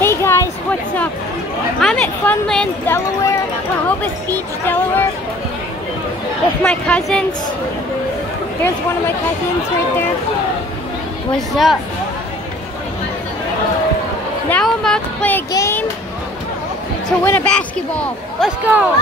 Hey guys, what's up? I'm at Funland, Delaware, Rehoboth Beach, Delaware, with my cousins. Here's one of my cousins right there. What's up? Now I'm about to play a game to win a basketball. Let's go!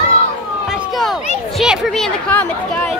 Let's go! Chant for me in the comments, guys.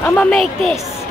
I'm gonna make this.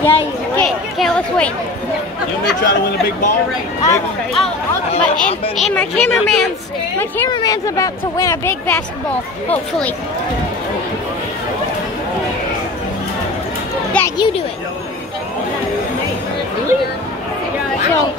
Yeah, okay, okay, let's wait. You may try to win a big ball? Big one? Oh, oh, uh, my, and, and my cameraman's my cameraman's about to win a big basketball, hopefully. Dad, you do it. So,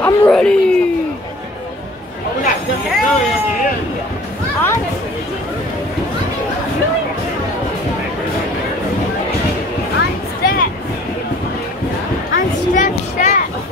I'm ready. I'm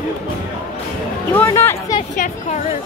You are not Chef Carter.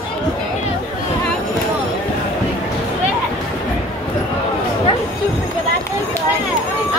That's super good. I think that.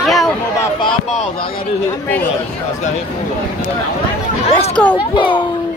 Yo, I'm about five balls. I gotta hit four. I just gotta hit four let's go, bro.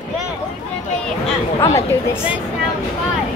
I'm gonna do this.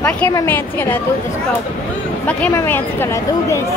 My cameraman's gonna do this, bro. My cameraman's gonna do this.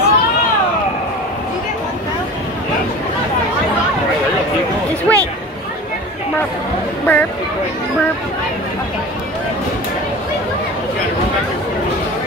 Just wait. Burp, burp. Okay.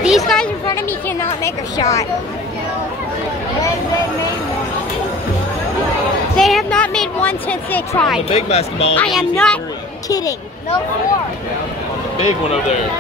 These guys in front of me cannot make a shot. They have not made one since they tried. The big basketball. I am not three. kidding. No four. The big one over there.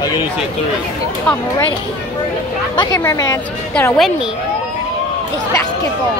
I can only see three. I'm ready. My cameraman's gonna win me this basketball.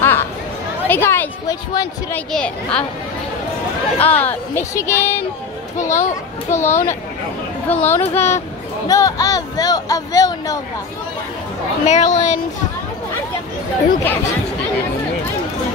Ah. Hey guys, which one should I get? Uh, uh Michigan, Vilo- Vilona, Villanova, No, uh, Vil, uh, Villanova. Maryland. Who cares?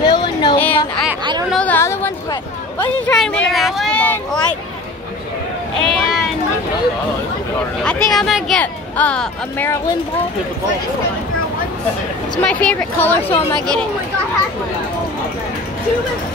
Villanova. And I, I don't know the other ones, but let's just try to win a basketball. Alright. And I think I'm gonna get uh, a Maryland ball. It's my favorite color, so I'm gonna get it.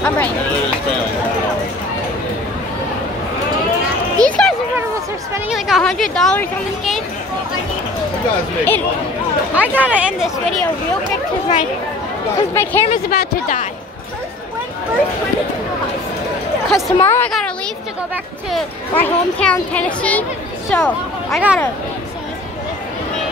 I'm ready. These guys in front of us are spending like a hundred dollars on this game. And. I gotta end this video real quick because my because my camera's about to die. Cause tomorrow I gotta leave to go back to my hometown, Tennessee. So I gotta.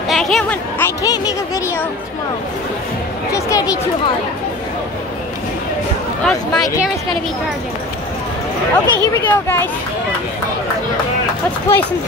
I can't win. I can't make a video tomorrow. It's just gonna be too hard. Cause my ready? camera's gonna be charging. Okay, here we go, guys. Let's play some.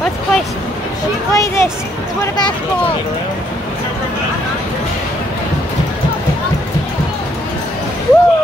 Let's play. Let's play this. Let's win a basketball. Woo!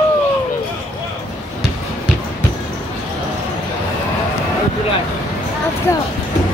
Let's go.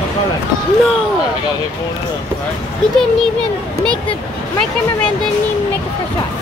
No! I gotta hit four in a row, right? He didn't even make the. My cameraman didn't even make the first shot.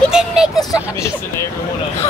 He didn't make the second shot. Missing every one of them.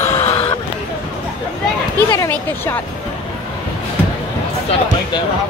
He better make the shot. I'm trying to make that one.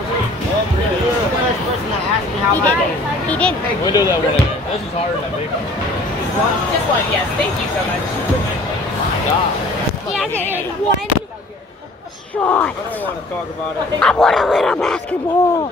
He didn't. He didn't. We do that one again. This is harder than that big one. Just one, yes. Thank you so much. He hasn't made one shot. I don't want to talk about it. I want a little basketball.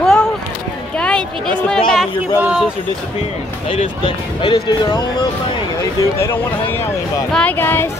Well, guys, we didn't the win a problem. Your brother basketball. and sister disappearing. They just they just do their own little thing. And they do they don't want to hang out with anybody. Bye, guys.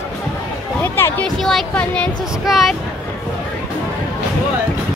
Hit that juicy like button and subscribe. Good.